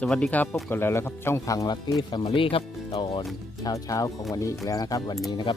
สวัสดีครับพบกันแล้วนะครับ ช่องพังลักกี้แฟมิลี่ครับ ตอนเช้าเช้าของวันนี้อีกแล้วนะครับ วันนี้นะครับ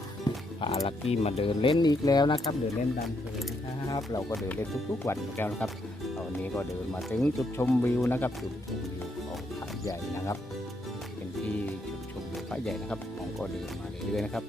พาลักกี้มาเดินเล่นอีกแล้วนะครับ เดินเล่นตามเพลนะครับ เราก็เดินเล่นทุกๆวันอยู่แล้วนะครับตอนนี้ก็เดินมาถึงจุดชมวิวนะครับ จุดชมวิวของผาใหญ่นะครับ เป็นที่จุดชมวิวผาใหญ่นะครับผมก็เดินมาเรื่อยๆนะครับ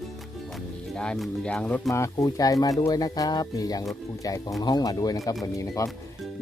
วันนี้ได้ยางรถมาคู่ใจมาด้วยนะครับ มียางรถคู่ใจของน้องมาด้วยนะครับ วันนี้นะครับ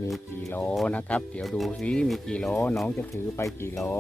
มีกี่ล้อนะครับ เดี๋ยวดูซิมีกี่ล้อน้องจะถือไปกี่ล้อ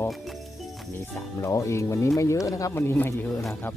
มีสามล้อเองวันนี้ไม่เยอะนะครับ วันนี้ไม่เยอะนะครับ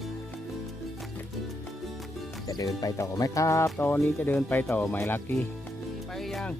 จะเดินไปต่อไหมครับ ตอนนี้จะเดินไปต่อไหมลักกี้ไปยัง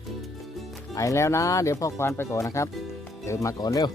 ไปแล้วนะ เดี๋ยวพ่อควานไปก่อนนะครับ เดินมาก่อนเร็ว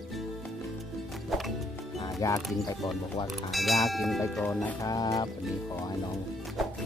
ายากินไปก่อนบอกว่าหายากินไปก่อนนะครับวันนี้ขอให้น้อง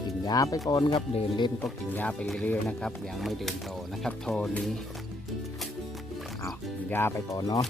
กินยาไปก่อนครับ เดินเล่นก็กินยาไปเรื่อยๆนะครับยังไม่เดินโตนะครับ โทนนี้เอากินยาไปก่อนเนาะ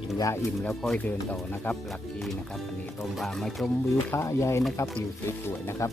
กินยาอิ่มแล้วค่อยเดินโตนะครับ หลักดีนะครับวันนี้ก็มามาชมวิวพระใหญ่นะครับวิวสวยๆนะครับ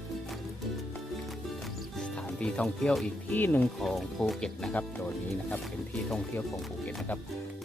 ที่ท่องเที่ยวอีกที่หนึ่งของภูเก็ตนะครับโซนนี้นะครับเป็นที่ท่องเที่ยวของภูเก็ตนะครับ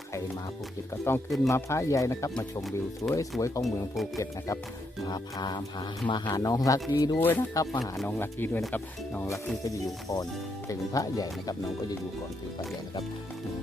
ใครมาภูเก็ตก็ต้องขึ้นมาพระใหญ่นะครับ มาชมวิวสวยๆของเมืองภูเก็ตนะครับ มาพามามาหาน้องลักกี้ด้วยนะครับ มาหาน้องลักกี้ด้วยนะครับน้องลักกี้ก็จะอยู่ก่อนถึงพระใหญ่นะครับ น้องก็จะอยู่ก่อนถึงพระใหญ่นะครับ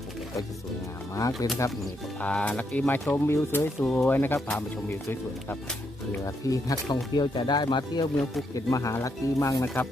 ภูเก็ตก็จะสวยงามมากเลยนะครับนี่ก็พาลักกี้มาชมวิวสวยๆนะครับพามาชมวิวสวยๆนะครับเพื่อที่นักท่องเที่ยวจะได้มาเที่ยวเมืองภูเก็ตมาหาลักกี้มั่งนะครับ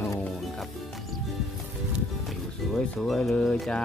นู่นครับวิวสวยๆเลยจ้า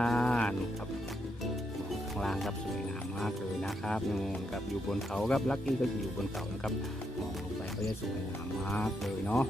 นู่ครับข้างล่างครับสวยงามมากเลยนะครับนู่นครับอยู่บนเขาครับลักกี้ก็อยู่บนเขานะครับมองลงไปก็จะสวยงามมากเลยเนาะ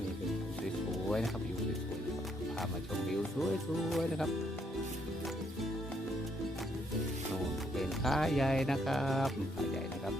นี่เป็นวิวสวยๆนะครับวิวสวยๆนะครับพามาชมวิวสวยๆนะครับนู่นเป็นผาใหญ่นะครับผาใหญ่นะครับ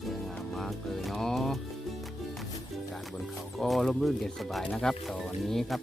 สวยงามมากเลยเนาะ กาศบนเขาก็ร่มรื่นเย็นสบายนะครับ ตอนนี้ครับ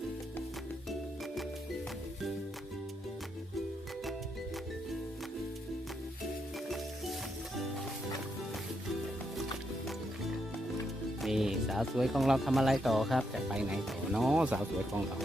นี่สาวสวยของเราทำอะไรต่อครับ จะไปไหนต่อเนาะสาวสวยของเรา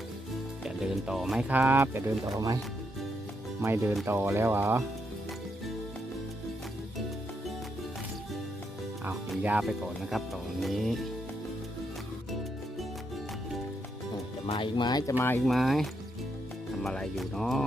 จะเดินต่อไหมครับ จะเดินต่อไหมไม่เดินต่อแล้วเหรอเอากินยาไปก่อนนะครับตอนนี้ มาอีกไหมจะมาอีกไหมทำอะไรอยู่เนาะ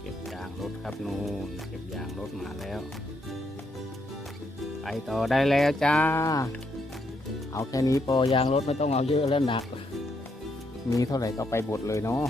เก็บยางรถครับนูนเก็บยางรถมาแล้ว ไปต่อได้แล้วจ้า เอาแค่นี้พอยางรถไม่ต้องเอาเยอะแล้วหนัก มีเท่าไหร่ก็ไปบดเลยเนาะ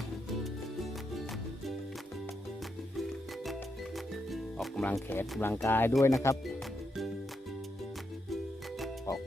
ออกกำลังแขนกำลังกายด้วยนะครับ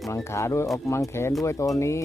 ออกกำลังขาด้วยออกกำลังแขนด้วยตัวนี้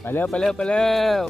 ไปเร็วไปเร็วไปเร็ว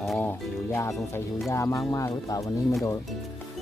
อ๋อหิวยาสงสัยหิวยามากมากๆหรือเปล่าวันนี้ไม่โดน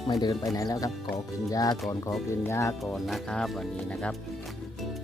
ไม่เดินไปไหนแล้วครับ ขอกินยาก่อนขอกินยาก่อนนะครับ วันนี้นะครับ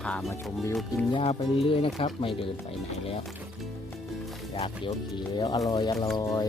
พามาชมวิวกินยาไปเรื่อยๆนะครับ ไม่เดินไปไหนแล้ว ยาเขียวเขียวๆอร่อยอร่อย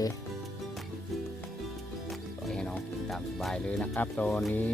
ปล่อยให้น้องกินตามสบายเลยนะครับตอนนี้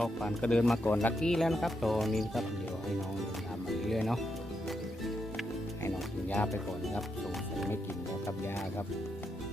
นี่พ่อควานก็เดินมาก่อนลักกี้แล้วนะครับตอนนี้ครับเดี๋ยวให้น้องเดินตามมาเรื่อยๆเนาะให้น้องกินยาไปก่อนนะครับสงสัยไม่กินแล้วครับยาครับ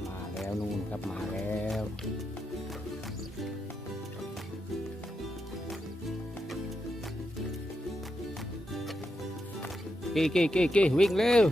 มาแล้วนู่นครับมาแล้วเก้เก้เก้เก้วิ่งเร็ว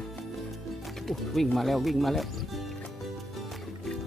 วิ่งมาแล้ววิ่งมาแล้ว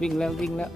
วิ่งแล้ววิ่งแล้ว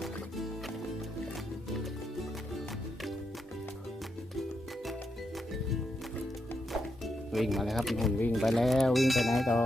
วิ่งมาแล้วครับนุ่นวิ่งไปแล้ววิ่งไปไหนต่อ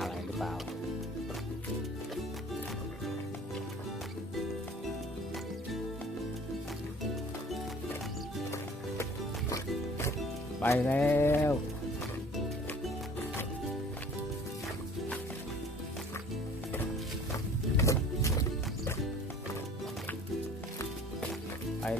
อะไรหรือเปล่าไปแล้ว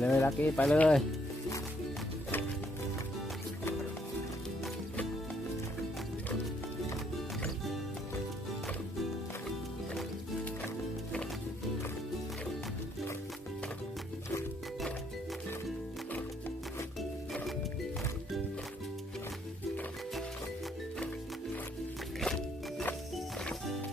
เลยลักกี้ไปเลย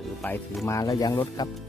ถือไปถือมาแล้วยางรถครับ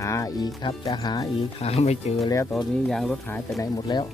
หาอีกครับจะหาอีกหาไม่เจอแล้วตอนนี้ยางรถหายไปไหนหมดแล้ว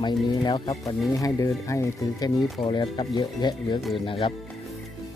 ไม่มีแล้วครับวันนี้ให้เดินให้ถือแค่นี้พอแล้วครับเยอะแยะเหลือเกินนะครับ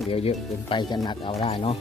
เดี๋ยวเยอะเกินไปจะหนักเอาได้เนาะ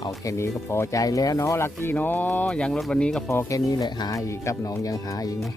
เอาแค่นี้ก็พอใจแล้วเนาะลักกี้เนาะยางรถวันนี้ก็พอแค่นี้แหละหาอีกครับน้องยังหาอีกเนาะ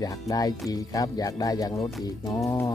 อยากได้อีกครับ อยากได้ยางรถอีกเนาะ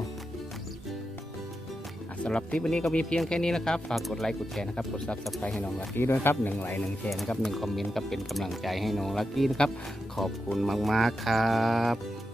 สำหรับคลิปวันนี้ก็มีเพียงแค่นี้นะครับ ฝากกดไลค์ กดแชร์นะครับ กดซับสไครต์ให้น้องลักกี้ด้วยครับหนึ่งไลค์หนึ่งแชร์นะครับหนึ่งคอมเมนต์ก็เป็นกำลังใจให้น้องลักกี้นะครับ ขอบคุณมากๆครับ